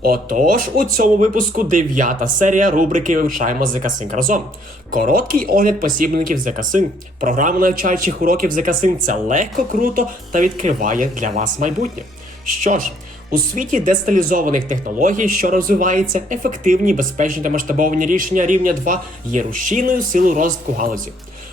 Отож, у цьому випуску дев'ята серія рубрики Вивчаємо ZK разом. Короткий огляд посібників ZK Програма навчаючих уроків ZK це легко, круто та відкриває для вас майбутнє. Що ж, у світі децентралізованих технологій, що розвивається, ефективні, безпечні та масштабовані рішення рівня 2 є рушійною силою розвитку галузі.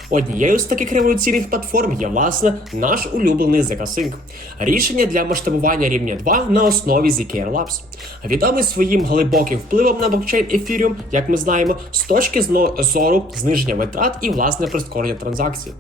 Однією з таких революційних платформ є власне наш улюблений ZK Рішення для масштабування рівня 2 на основі ZK Labs. Відомий своїм глибоким впливом на блокчейн Ethereum, як ми знаємо, з точки зору зниження витрат і власне прискорення транзакцій.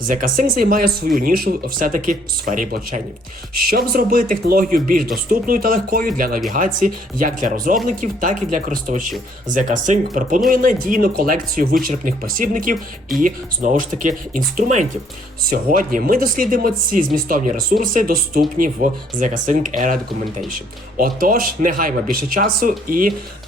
ZK займає свою нішу все-таки в сфері блокчейнів. Щоб зробити технологію більш доступною та легкою для навігації як для розробників, так і для користувачів. ZK пропонує надійну колекцію вичерпних посібників і знову ж таки інструментів. Сьогодні ми дослідимо ці змістовні ресурси, доступні в ZK Era Documentation. Отож, не гаймо більше часу і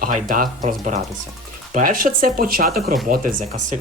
гайда розбиратися. Перше це початок роботи ZK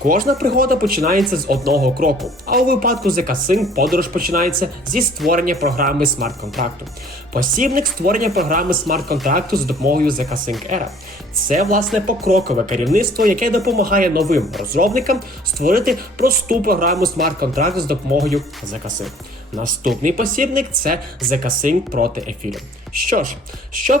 Кожна пригода починається з одного кроку, а у випадку ZK подорож починається зі створення програми смарт-контракту. Посібник створення програми смарт-контракту за допомогою ZK Era. Це власне покрокове керівництво, яке допомагає новим розробникам створити просту програму смарт-контракту з допомогою ZK Наступний посібник це ZK проти Ethereum. Що ж, щоб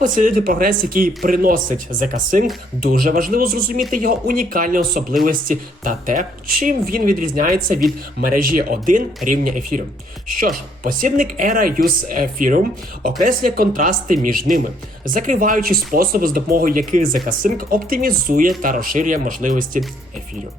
оцінити прогрес, який приносить ZK дуже важливо зрозуміти його унікальні особливості та те, чим він відрізняється від мережі 1 рівня Ethereum. Що ж, посібник Era Use Ethereum окреслює контрасти між ними, закриваючи способи, з допомогою яких ZK оптимізує та розширює можливості Ethereum.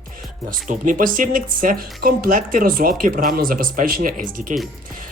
Наступний посібник це комплекти розробки програмного забезпечення SDK.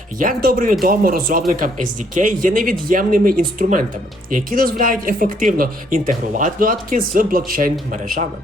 Як добре відомо, розробникам SDK є невід'ємними інструментами, які дозволяють ефективно інтегрувати додатки з блокчейн мережами.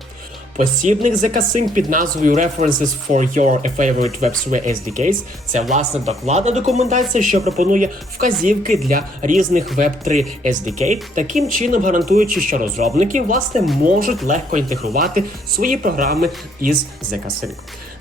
Посібник ZK під назвою References for Your Favorite Web3 SDKs – це власне докладна документація, що пропонує вказівки для різних Web3 SDK, таким чином гарантуючи, що розробники власне можуть легко інтегрувати свої програми із ZK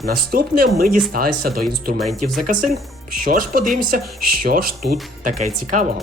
Наступне ми дісталися до інструментів ZK Що ж подивимося, що ж тут таке цікавого.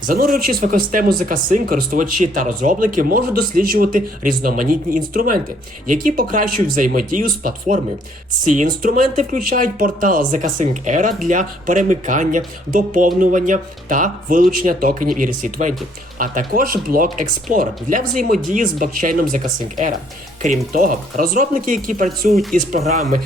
Занурюючись в екосистему ZK користувачі та розробники можуть досліджувати різноманітні інструменти, які покращують взаємодію з платформою. Ці інструменти включають портал ZK Era для перемикання, доповнювання та вилучення токенів ERC20, а також блок Explorer для взаємодії з блокчейном ZK Era. Крім того, розробники, які працюють із програми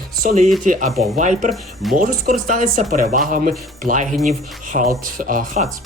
Solidity або Viper, можуть скористатися перевагами плагінів Halt Huts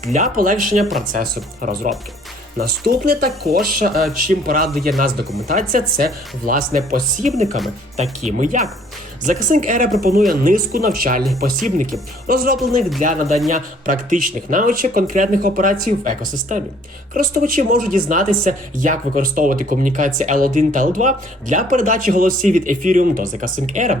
для полегшення процесу розробки. Наступне також, е, чим порадує нас документація, це власне посібниками, такими як Закасинг Era пропонує низку навчальних посібників, розроблених для надання практичних навичок конкретних операцій в екосистемі. Користувачі можуть дізнатися, як використовувати комунікації L1 та L2 для передачі голосів від Ethereum до Zakasync Era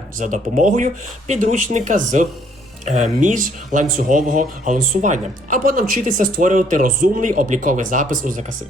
за допомогою підручника з е, міжланцюгового галансування, або навчитися створювати розумний обліковий запис у ZK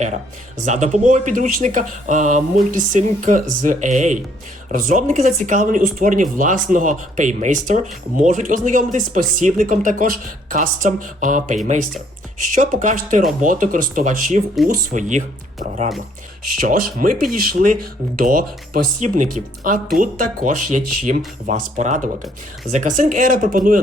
Era за допомогою підручника е, Multisync з AA. Розробники зацікавлені у створенні власного Paymaster, можуть ознайомитись з посібником також Custom е, Paymaster, щоб покращити роботу користувачів у своїх програмах. Що ж, ми підійшли до посібників, а тут також є чим вас порадувати. ZK Era пропонує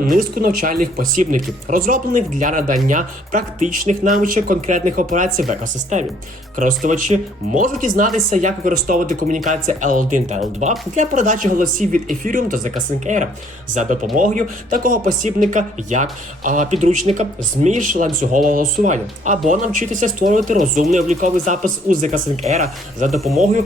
низку навчальних посібників, розроблених для надання практичних навичок конкретних операцій в екосистемі. Користувачі можуть дізнатися, як використовувати комунікації L1 та L2 для передачі голосів від Ethereum до ZK Era за допомогою такого посібника, як а, підручника з міжланцюгового голосування, або навчитися створювати розумний обліковий запис у ZK Era за допомогою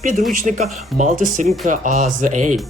підручника Multisync AI.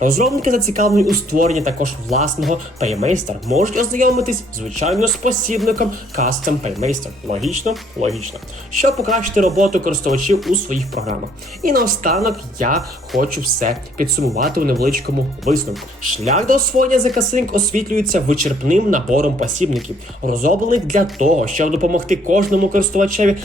Розробники зацікавлені у створенні також власного Paymaster. Можуть ознайомитись звичайно з посібником Custom Paymaster. Логічно, логічно. Щоб покращити роботу користувачів у своїх програмах. І наостанок я хочу все підсумувати у невеличкому висновку. Шлях до освоєння ZK освітлюється вичерпним набором посібників, розроблених для того, щоб допомогти кожному користувачеві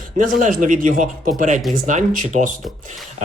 незалежно від його попередніх знань чи досвіду.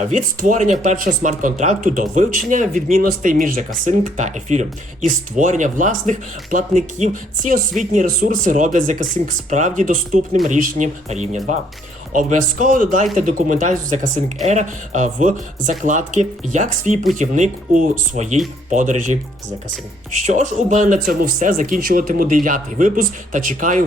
Від створення першого смарт-контракту до вивчення відмінностей між ZK-Sync та ефіром і створення власних платників. Ці освітні ресурси роблять ZK-Sync справді доступним рішенням рівня 2. Обов'язково додайте документацію ZK-Sync Era е, в закладки як свій путівник у своїй подорожі ZK-Sync. Що ж, у мене на цьому все. Закінчуватиму дев'ятий випуск та чекаю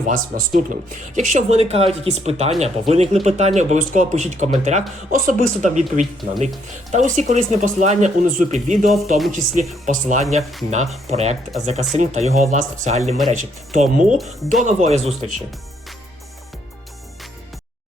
вас в наступному. Якщо виникають якісь питання або виникли питання, обов'язково пишіть в коментарях, особисто дам відповідь на них. Та усі корисні посилання унизу під відео, в тому числі посилання на проект ZK-Sync та його власні соціальні мережі. Тому до нової зустрічі!